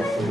Why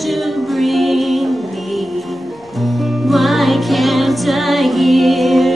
to bring me? Why can't I hear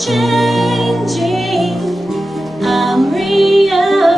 changing, I'm rearranging.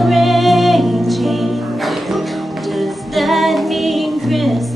Does that mean Christmas?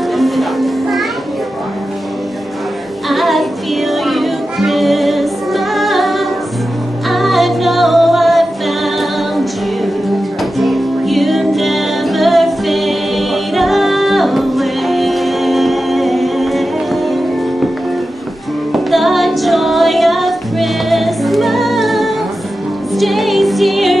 dear